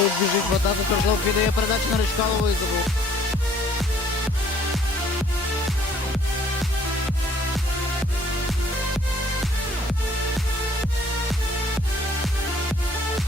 Карлаук біжить в атаку, Карлаук віддає передачу на Ричкалову і.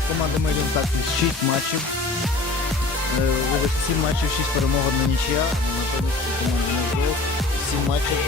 Команда має результат 6 матчів. Е, 7 матчів, 6 перемог, одна нічия. Натомість у команди 7 матчів,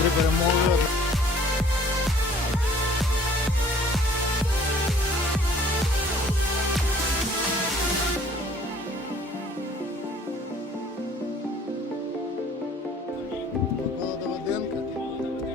3 перемоги,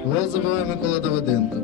Гол забиває Микола Давиденко.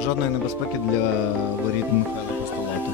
Жодної небезпеки для воріт Михайла Постолату.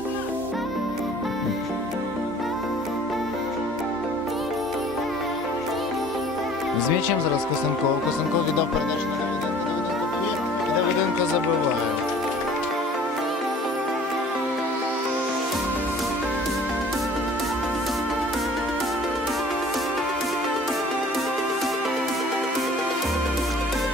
Звідчим зараз Косенков. Косенков віддав передачу на Давиденко. Давиденко і Давиденко забиває.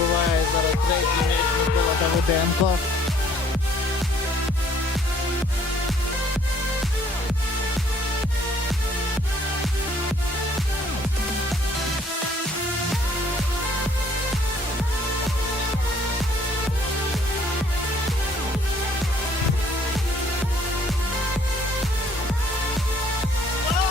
Забиває зараз третій м'яч Микола Давиденко.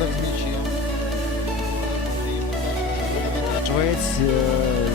З м'ячем. Швець е,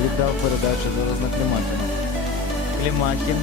віддав передачу зараз на Клімакіна. Клімакін.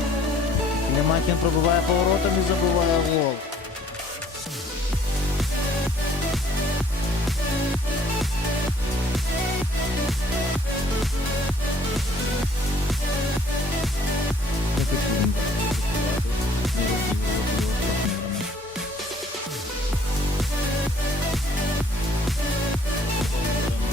Клімакін пробиває поворотом і забиває гол.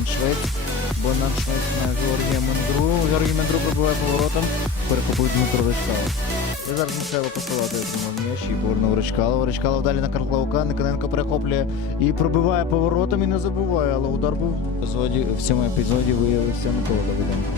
Богдан Швець. Богдан Швець на Георгія Мендру. Георгій Мендру пробиває поворотом. Перехопив Дмитро Ричкалов. І зараз Михайло Посилати отримав м'яч і повернув Ричкалова. Ричкалов далі на Карплаука. Никоненко перехоплює і пробиває поворотом і не забуває, але удар був. В цьому епізоді виявився Микола Давиденко.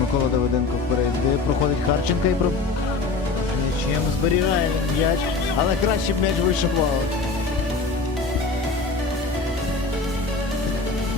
Микола Давиденко вперед проходить Харченка і про... М'ячем зберігає м'яч, але краще б м'яч вийшов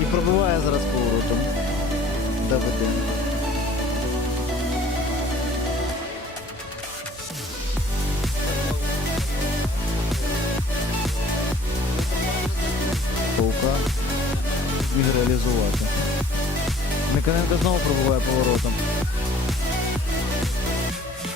І пробиває зараз поворотом. Давиденко. Паука зміг реалізувати. Никоненко знову пробиває поворотом.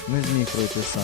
Не зміг пройти сам.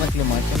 На Клімакін.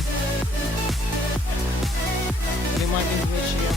Клімакін з м'ячем.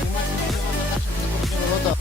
Клімакін віддавав передачу на.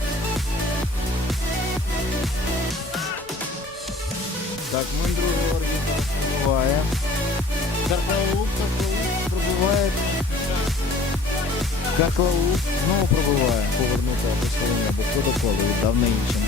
Так, Мундру Георгій зараз пробиває. Карпаук, Карпаук пробиває. Карпаук знову пробиває. Повернути апостолення, бо Ходоколу віддав на іншим.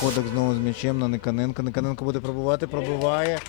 Ходок знову з м'ячем на Никоненко. Никоненко буде пробивати, пробиває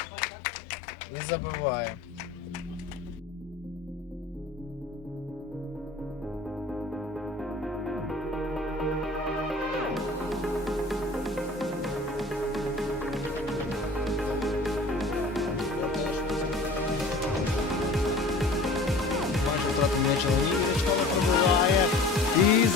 і забиває.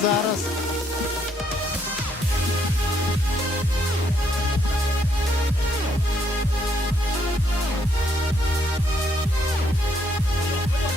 Зараз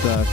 Так.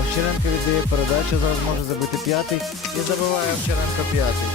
Овчаренко віддає передачу, зараз може забити п'ятий. І забиває Овчаренко п'ятий.